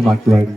గురించి మాట్లాడి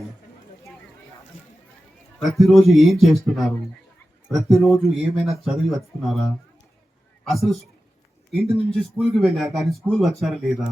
ప్రతిరోజు ఏం చేస్తున్నారు? ప్రతిరోజు ఏమైనా చదివి వస్తున్నారా అసలు ఇంటి నుంచి స్కూల్కి వెళ్ళారు కానీ స్కూల్ వచ్చారా లేదా?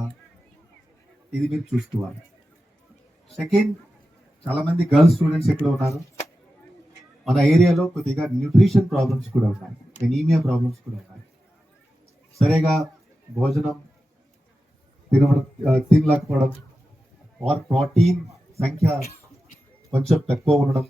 ఇది మీరు చూసుకోవాలి సెకండ్ చాలా మంది గర్ల్స్ స్టూడెంట్స్ ఎక్కడ ఉన్నారు? మన ఏరియాలో కొద్దిగా న్యూట్రిషన్ ప్రాబ్లమ్స్ కూడా ఉన్నాయి. ఎనీమియా ప్రాబ్లమ్స్ కూడా ఉన్నాయి. సరేగా భోజనం తినడం తినలేకపోవడం. ఆర్ ప్రోటీన్ సంఖ్య కొంచెం తక్కువ ఉండడం.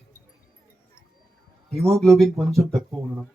హిమోగ్లోబిన్ కొంచెం తక్కువ ఉండడం.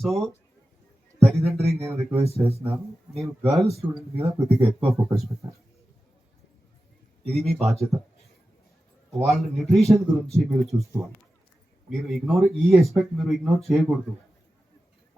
సో తల్లిదండ్రి నేను రిక్వెస్ట్ చేస్తున్నాను నేను గర్ల్ స్టూడెంట్ మీద కొద్దిగా ఎక్కువ ఫోకస్ పెట్టాను ఇది మీ బాధ్యత. వాళ్ళ న్యూట్రిషన్ గురించి మీరు చూసుకోవాలి. మీరు ఇగ్నోర్ ఈ ఎస్పెక్ట్ మీరు ఇగ్నోర్ చేయకూడదు.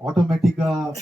ఆటోమేటిక్గా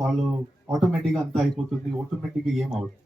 వాళ్ళు ఆటోమేటిక్గా అంతా అయిపోతుంది ఆటోమేటిక్గా ఏం అవుతుంది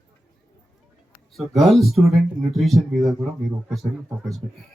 సో గర్ల్ స్టూడెంట్ న్యూట్రిషన్ మీద కూడా మీరు ఒక్కసారి ఫోకస్ పెట్టారు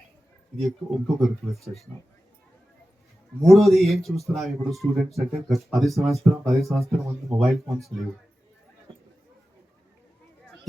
ఇది ఇంకొక రిక్వెస్ట్ చేస్తున్నాం. మూడోది ఏం చూస్తున్నాం ఇప్పుడు స్టూడెంట్స్ అంటే పది సంవత్సరం పది సంవత్సరం ముందు మొబైల్ ఫోన్స్ లేవు.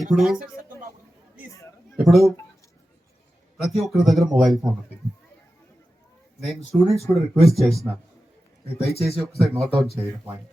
ఇప్పుడు ఇప్పుడు ప్రతి ఒక్కరి దగ్గర మొబైల్ ఫోన్ ఉంది. నేను స్టూడెంట్స్ కూడా రిక్వెస్ట్ చేసిన మీరు దయచేసి ఒకసారి నోట్ డౌన్ చేయండి పాయింట్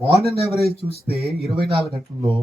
ఆన్ అండ్ ఎవరేజ్ చూస్తే ఇరవై నాలుగు గంటల్లో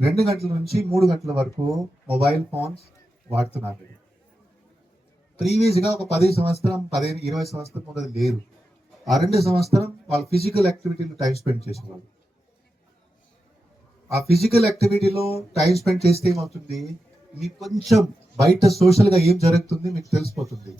రెండు గంటల నుంచి మూడు గంటల వరకు మొబైల్ ఫోన్స్ వాడుతున్నారు. ప్రీవియస్గా ఒక పది సంవత్సరం పదిహేను ఇరవై సంవత్సరం ముందు అది ఆ రెండు సంవత్సరం వాళ్ళు ఫిజికల్ యాక్టివిటీలో టైం స్పెండ్ చేసేవాళ్ళు. ఆ ఫిజికల్ యాక్టివిటీలో టైం స్పెండ్ చేస్తే ఏమవుతుంది? మీకు కొంచెం బయట సోషల్గా ఏం జరుగుతుంది మీకు తెలిసిపోతుంది.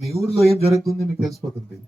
మీ ఊర్లో ఏం జరుగుతుంది మీకు తెలిసిపోతుంది.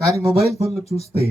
కానీ మొబైల్ ఫోన్లో చూస్తే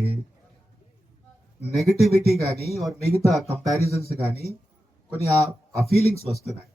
నెగటివిటీ కానీ మిగతా కంపారిజన్స్ కానీ కొన్ని ఆ- ఫీలింగ్స్ వస్తున్నాయి.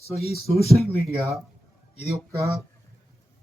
సో ఈ సోషల్ మీడియా ఇది ఒక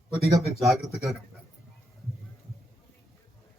కొద్దిగా మీరు జాగ్రత్తగా ఉండాలి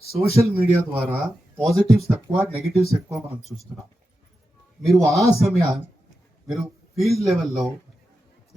సోషల్ మీడియా ద్వారా పాజిటివ్స్ తక్కువ నెగిటివ్స్ ఎక్కువ మనం చూస్తున్నాం. మీరు ఆ సమయం మీరు ఫీల్డ్ లెవెల్లో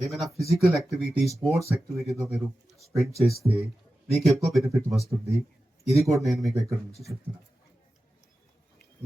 ఏమైనా ఫిజికల్ యాక్టివిటీ స్పోర్ట్స్ యాక్టివిటీతో మీరు స్పెండ్ చేస్తే మీకు ఎక్కువ బెనిఫిట్ వస్తుంది. ఇది కూడా నేను మీకు ఇక్కడ నుంచి చెప్తున్నాను.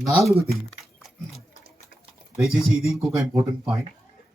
నాలుగుది దయచేసి ఇది ఇంకొక ఇంపార్టెంట్ పాయింట్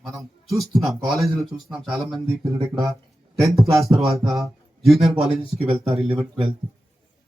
మనం చూస్తున్నాం కాలేజీలో చూస్తున్నాం చాలా మంది పిల్లలు ఇక్కడ టెన్త్ క్లాస్ తర్వాత జూనియర్ కాలేజెస్కి వెళ్తారు ఇలెవెన్త్ ట్వెల్త్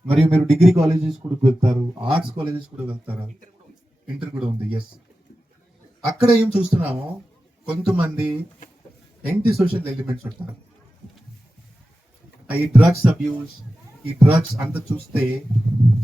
మరియు మీరు డిగ్రీ కాలేజెస్ కూడా వెళ్తారు ఆర్ట్స్ కాలేజెస్ కూడా వెళ్తారు? ఇంటర్ కూడా ఉంది ఎస్ అక్కడ ఏం చూస్తున్నామో కొంతమంది యాంటీ సోషల్ ఎలిమెంట్స్ ఉంటారు. ఈ డ్రగ్స్ అబ్యూస్ ఈ డ్రగ్స్ అంతా చూస్తే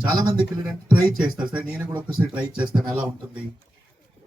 చాలా మంది పిల్లలు ట్రై చేస్తారు. సరే నేను కూడా ఒకసారి ట్రై చేస్తాను ఎలా ఉంటుంది?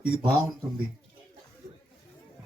ఇది బాగుంటుంది.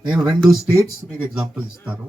నేను రెండు స్టేట్స్ మీకు ఎగ్జాంపుల్ ఇస్తాను.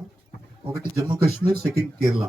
ఒకటి జమ్మూ కాశ్మీర్ సెకండ్ కేరళ.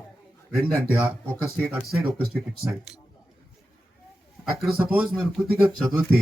రెండు అంటే ఒక స్టేట్ అటు సైడ్ ఒక స్టేట్ ఇటు సైడ్ అక్కడ సపోజ్ మీరు కొద్దిగా చదివితే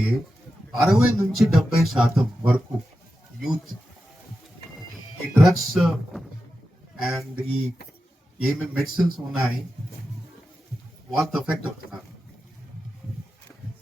అరవై నుంచి డెబ్బై శాతం వరకు యూత్ ఈ డ్రగ్స్ అండ్ ఈ ఏమేమి మెడిసిన్స్ ఉన్నాయి వాళ్ళతో ఎఫెక్ట్ అవుతున్నారు.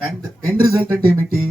అండ్ ఎండ్ రిజల్ట్ అంటే ఏమిటి?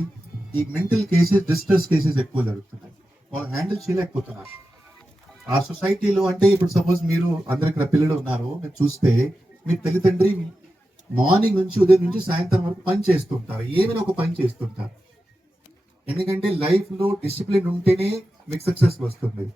ఈ మెంటల్ కేసెస్ డిస్ట్రెస్ కేసెస్ ఎక్కువ జరుగుతున్నాయి. వాళ్ళు హ్యాండిల్ చేయలేకపోతున్నారు. ఆ సొసైటీలో అంటే ఇప్పుడు సపోజ్ మీరు అందరు ఇక్కడ పిల్లలు ఉన్నారు మీరు చూస్తే మీ తల్లిదండ్రి మార్నింగ్ నుంచి ఉదయం నుంచి సాయంత్రం వరకు పని చేస్తుంటారు. ఏమైనా ఒక పని చేస్తుంటారు. ఎందుకంటే లైఫ్లో డిసిప్లిన్ ఉంటేనే మీకు సక్సెస్ వస్తుంది.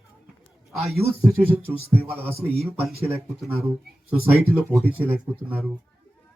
ఆ యూత్ సిచ్యువేషన్ చూస్తే వాళ్ళు అసలు ఏమి పని చేయలేకపోతున్నారు సొసైటీలో పోటీ చేయలేకపోతున్నారు.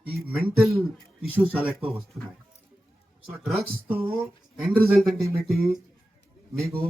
ఈ మెంటల్ ఇష్యూస్ చాలా ఎక్కువ వస్తున్నాయి. సో డ్రగ్స్తో ఎండ్ రిజల్ట్ అంటే ఏమిటి? మీకు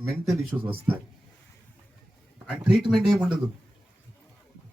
మెంటల్ ఇష్యూస్ వస్తాయి. అండ్ ట్రీట్మెంట్ ఏమి ఉండదు.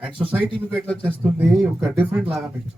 అండ్ సొసైటీ మీకు ఎట్లా చేస్తుంది? ఒక డిఫరెంట్ లాగా మీకు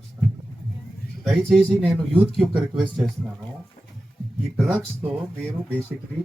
దయచేసి నేను యూత్కి ఒక రిక్వెస్ట్ చేస్తున్నాను. ఈ డ్రగ్స్తో మీరు బేసిక్లీ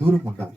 దూరం ఉండాలి.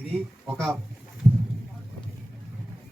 ఇది ఒక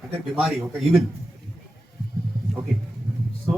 అంటే బిమారి ఒక ఈవిల్ ఓకే సో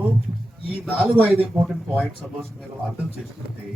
ఈ నాలుగు ఐదు ఇంపార్టెంట్ పాయింట్స్ సపోజ్ మీరు అర్థం చేసుకుంటే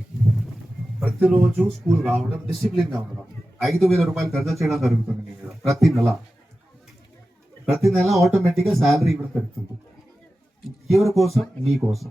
ప్రతిరోజు స్కూల్ రావడం డిసిప్లిన్గా ఉండడం. ఐదు వేల రూపాయలు ఖర్చు చేయడం జరుగుతుంది మీ మీద ప్రతి నెల. ప్రతి నెల ఆటోమేటిక్గా శాలరీ ఇవ్వడం పెరుగుతుంది. ఎవరి కోసం? మీ కోసం.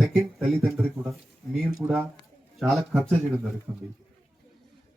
సెకండ్ తల్లిదండ్రి కూడా మీరు కూడా చాలా ఖర్చు చేయడం జరుగుతుంది.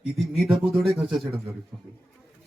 ఇది మీ డబ్బుతోనే ఖర్చు చేయడం జరుగుతుంది.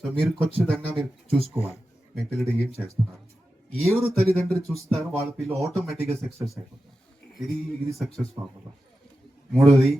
సో మీరు ఖచ్చితంగా మీరు చూసుకోవాలి. మీ పిల్లడు ఏం చేస్తున్నారు? ఎవరు తల్లిదండ్రులు చూస్తారో వాళ్ళ పిల్లలు ఆటోమేటిక్గా సక్సెస్ అయిపోతారు. ఇది ఇది సక్సెస్ ఫార్ములా మూడోది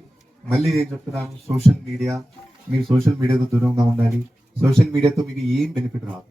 మళ్ళీ నేను చెప్తున్నాను సోషల్ మీడియా మీరు సోషల్ మీడియాతో దూరంగా ఉండాలి. సోషల్ మీడియాతో మీకు ఏం బెనిఫిట్ రాదు.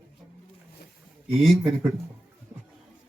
ఏం బెనిఫిట్ రాదు.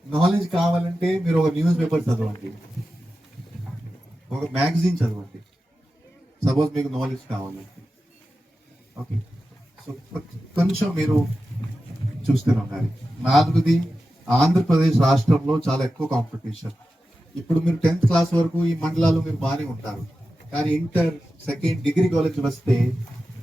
నాలెడ్జ్ కావాలంటే మీరు ఒక న్యూస్ పేపర్ చదవండి. ఒక మ్యాగజైన్ చదవండి. సపోజ్ మీకు నాలెడ్జ్ కావాలంటే. ఓకే సో కొంచెం మీరు చూస్తూనే ఉండాలి. నాలుగుది ఆంధ్రప్రదేశ్ రాష్ట్రంలో చాలా ఎక్కువ కాంపిటీషన్ ఇప్పుడు మీరు టెన్త్ క్లాస్ వరకు ఈ మండలాలు మీరు బాగానే ఉంటారు. కానీ ఇంటర్ సెకండ్ డిగ్రీ కాలేజ్ వస్తే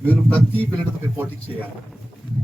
మీరు ప్రతి పిల్లలతో మీరు పోటీ చేయాలి.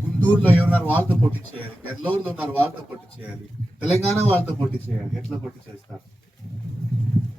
గుంటూరులో ఏమన్నారు వాళ్ళతో పోటీ చేయాలి. నెల్లూరులో ఉన్నారు వాళ్ళతో పోటీ చేయాలి. తెలంగాణ వాళ్ళతో పోటీ చేయాలి. ఎట్లా పోటీ చేస్తారు?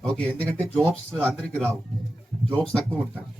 ఓకే ఎందుకంటే జాబ్స్ అందరికి రావు. జాబ్స్ తక్కువ ఉంటాయి.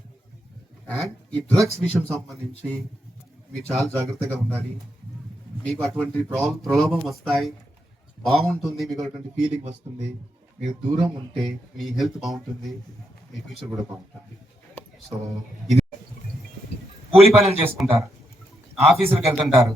అండ్ ఈ డ్రగ్స్ విషయం సంబంధించి మీరు చాలా జాగ్రత్తగా ఉండాలి. మీకు అటువంటి ప్రలోభం వస్తాయి బాగుంటుంది మీకు అటువంటి ఫీలింగ్ వస్తుంది మీరు దూరం ఉంటే మీ హెల్త్ బాగుంటుంది మీ ఫ్యూచర్ కూడా బాగుంటుంది. సో ఇది కూలి పనులు చేసుకుంటారు ఆఫీసులకు వెళ్తుంటారు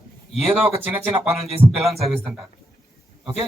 ఏదో ఒక చిన్న చిన్న పనులు చేసి పిల్లల్ని చదివిస్తుంటారు. ఓకే?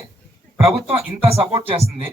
ప్రభుత్వం ఇంత సపోర్ట్ చేస్తుంది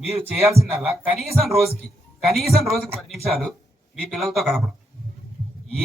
మీరు చేయాల్సిందల్లా కనీసం రోజుకి కనీసం రోజుకి పది నిమిషాలు మీ పిల్లలతో గడపడం.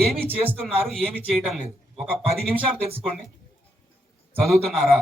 ఏమి చేస్తున్నారు ఏమి చేయటం లేదు. ఒక పది నిమిషాలు తెలుసుకోండి చదువుతున్నారా?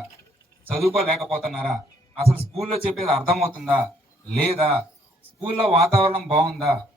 చదువుకోలేకపోతున్నారా? అసలు స్కూల్లో చెప్పేది అర్థమవుతుందా? లేదా? స్కూల్లో వాతావరణం బాగుందా?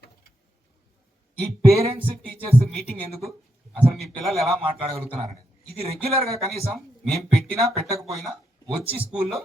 ఈ పేరెంట్స్ టీచర్స్ మీటింగ్ ఎందుకు? అసలు మీ పిల్లలు ఎలా మాట్లాడగలుగుతున్నారని. ఇది రెగ్యులర్గా కనీసం మేము పెట్టినా పెట్టకపోయినా వచ్చి స్కూల్లో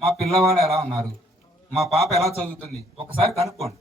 మా పిల్లవాళ్ళు ఎలా ఉన్నారు? మా పాప ఎలా చదువుతుంది? ఒకసారి కనుక్కోండి.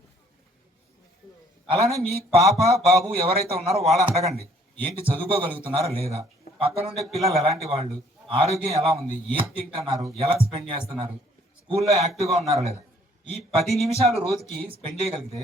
అలానే మీ పాప బాబు ఎవరైతే ఉన్నారో వాళ్ళని అడగండి. ఏంటి చదువుకోగలుగుతున్నారో లేదా? పక్కనుండే పిల్లలు ఎలాంటి వాళ్ళు? ఆరోగ్యం ఎలా ఉంది? ఏం తింటున్నారు? ఎలా స్పెండ్ చేస్తున్నారు? స్కూల్లో యాక్టివ్గా ఉన్నారా లేదా? ఈ పది నిమిషాలు రోజుకి స్పెండ్ చేయగలిగితే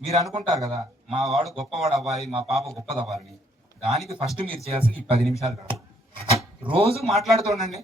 మీరు అనుకుంటారు కదా మా వాడు గొప్పవాడు అవ్వాలి మా పాప గొప్పది అవ్వాలని దానికి ఫస్ట్ మీరు చేయాల్సిన ఈ పది నిమిషాలు కాదు. రోజు మాట్లాడుతుండండి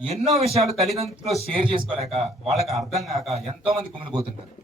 ఎన్నో విషయాలు తల్లిదండ్రులు షేర్ చేసుకోలేక వాళ్ళకి అర్థం కాక ఎంతో మంది కుమిలిపోతుంటారు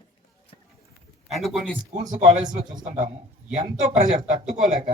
అండ్ కొన్ని స్కూల్స్ కాలేజెస్లో చూస్తుంటాము ఎంతో ప్రెషర్ తట్టుకోలేక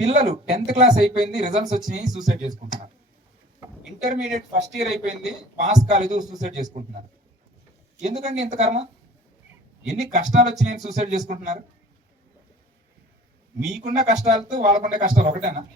పిల్లలు టెన్త్ క్లాస్ అయిపోయింది రిజల్ట్స్ వచ్చినాయి సూసైడ్ చేసుకుంటున్నారు. ఇంటర్మీడియట్ ఫస్ట్ ఇయర్ అయిపోయింది పాస్ కాలేదు సూసైడ్ చేసుకుంటున్నారు. ఎందుకండి ఇంత కర్మ? ఎన్ని కష్టాలు వచ్చినాయని సూసైడ్ చేసుకుంటున్నారు? మీకున్న కష్టాలతో వాళ్ళకున్న కష్టాలు ఒకటేనా?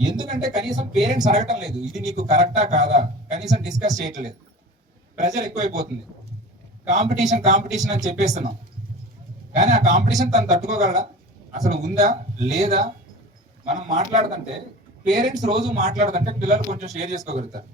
ఎందుకంటే కనీసం పేరెంట్స్ అడగటం లేదు ఇది నీకు కరెక్టా కాదా? కనీసం డిస్కస్ చేయట్లేదు. ప్రెజర్ ఎక్కువైపోతుంది. కాంపిటీషన్ కాంపిటీషన్ అని చెప్పేస్తున్నాం. కానీ ఆ కాంపిటీషన్ తను తట్టుకోగలడా? అసలు ఉందా? లేదా? మనం మాట్లాడుతుంటే పేరెంట్స్ రోజు మాట్లాడుతుంటే పిల్లలు కొంచెం షేర్ చేసుకోగలుగుతారు.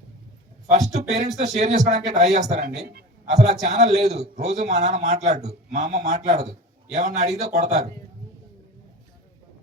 ఫస్ట్ పేరెంట్స్తో షేర్ చేసుకోవడానికి ట్రై చేస్తారండి. అసలు ఆ ఛానల్ లేదు. రోజు మా నాన్న మాట్లాడు మా అమ్మ మాట్లాడదు. ఏమన్నా అడిగితే కొడతారు.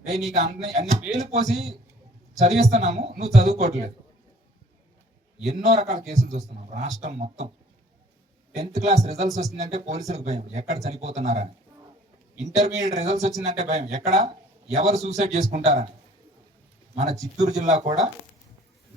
ఏ నీకు అన్ని అన్ని వేలు పోసి చదివిస్తున్నాము నువ్వు చదువుకోవట్లేదు. ఎన్నో రకాల కేసులు చూస్తున్నాం రాష్ట్రం మొత్తం. టెన్త్ క్లాస్ రిజల్ట్స్ వచ్చిందంటే పోలీసులకు భయం. ఎక్కడ చనిపోతున్నారని. ఇంటర్మీడియట్ రిజల్ట్స్ వచ్చిందంటే భయం. ఎక్కడ? ఎవరు సూసైడ్ చేసుకుంటారని. మన చిత్తూరు జిల్లా కూడా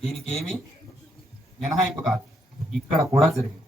దీనికి ఏమీ మినహాయింపు కాదు. ఇక్కడ కూడా జరిగింది.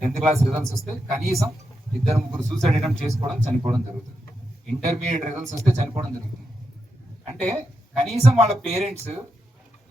టెన్త్ క్లాస్ రిజల్ట్స్ వస్తే కనీసం ఇద్దరు ముగ్గురు సూసైడ్ అటెంప్ట్ చేసుకోవడం చనిపోవడం జరుగుతుంది. ఇంటర్మీడియట్ రిజల్ట్స్ వస్తే చనిపోవడం జరుగుతుంది. అంటే కనీసం వాళ్ళ పేరెంట్స్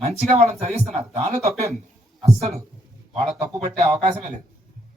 మంచిగా వాళ్ళని చదివిస్తున్నారు. దానిలో తప్పే ఉంది. అస్సలు వాళ్ళ తప్పు పట్టే అవకాశమే లేదు.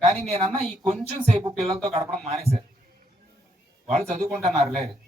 కానీ నేనన్నా ఈ కొంచెం సేపు పిల్లలతో గడపడం మానేశారు. వాళ్ళు చదువుకుంటున్నారులే.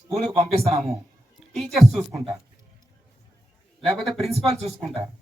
స్కూల్కి పంపిస్తున్నాము. టీచర్స్ చూసుకుంటారు. లేకపోతే ప్రిన్సిపాల్ చూసుకుంటారు.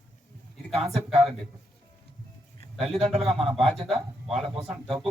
ఇది కాన్సెప్ట్ కాదండి ఇప్పుడు. తల్లిదండ్రులుగా మన బాధ్యత వాళ్ళ కోసం డబ్బు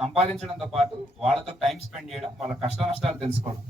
సంపాదించడంతో పాటు వాళ్ళతో టైం స్పెండ్ చేయడం వాళ్ళ కష్ట నష్టాలు తెలుసుకోవడం.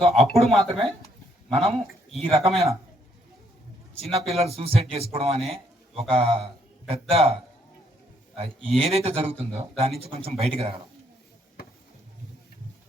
సో అప్పుడు మాత్రమే మనం ఈ రకమైన చిన్న పిల్లలు సూసైడ్ చేసుకోవడం అనే ఒక పెద్ద ఏదైతే జరుగుతుందో దాని నుంచి కొంచెం బయటికి రావడం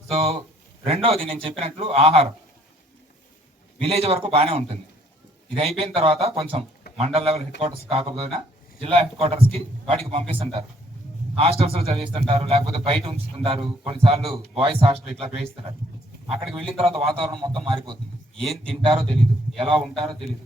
సో రెండవది నేను చెప్పినట్లు ఆహారం. విలేజ్ వరకు బాగానే ఉంటుంది. ఇది అయిపోయిన తర్వాత కొంచెం మండల్ లెవెల్ హెడ్ క్వార్టర్స్ కాకపోయినా జిల్లా హెడ్ క్వార్టర్స్కి వాటికి పంపిస్తుంటారు. హాస్టల్స్లో చదివిస్తుంటారు లేకపోతే బయట ఉంచుతుంటారు. కొన్నిసార్లు బాయ్స్ హాస్టల్ ఇట్లా వేయిస్తున్నారు అక్కడికి వెళ్ళిన తర్వాత వాతావరణం మొత్తం మారిపోతుంది. ఏం తింటారో తెలియదు ఎలా ఉంటారో తెలియదు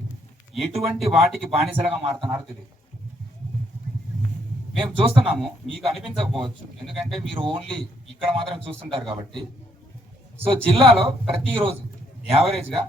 ఎటువంటి వాటికి బానిసలుగా మారుతున్నారో తెలియదు మేము చూస్తున్నాము మీకు అనిపించకపోవచ్చు. ఎందుకంటే మీరు ఓన్లీ ఇక్కడ మాత్రం చూస్తుంటారు కాబట్టి. సో జిల్లాలో ప్రతిరోజు యావరేజ్గా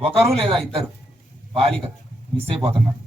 ఒకరు లేదా ఇద్దరు బాలిక మిస్ అయిపోతున్నారు.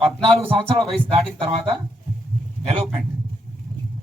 పద్నాలుగు సంవత్సరాల వయసు దాటిన తర్వాత ఎలోప్మెంట్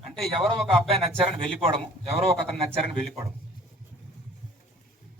అంటే ఎవరో ఒక అబ్బాయి నచ్చారని వెళ్ళిపోవడము ఎవరో ఒక అతను నచ్చారని వెళ్ళిపోవడం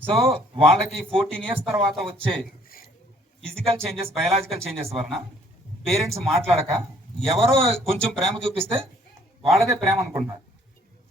సో వాళ్ళకి ఫోర్టీన్ ఇయర్స్ తర్వాత వచ్చే ఫిజికల్ చేంజెస్ బయలాజికల్ చేంజెస్ వలన పేరెంట్స్ మాట్లాడక ఎవరో కొంచెం ప్రేమ చూపిస్తే వాళ్ళదే ప్రేమ అనుకుంటున్నారు.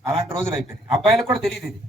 అలాంటి రోజులు అయిపోయినాయి. అబ్బాయిలకు కూడా తెలియదు ఇది.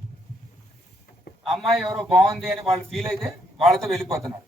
అమ్మాయి ఎవరో బాగుంది అని వాళ్ళు ఫీల్ అయితే వాళ్ళతో వెళ్ళిపోతున్నారు.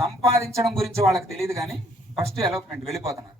సంపాదించడం గురించి వాళ్ళకి తెలియదు కానీ ఫస్ట్ ఎలోప్మెంట్ వెళ్ళిపోతున్నారు.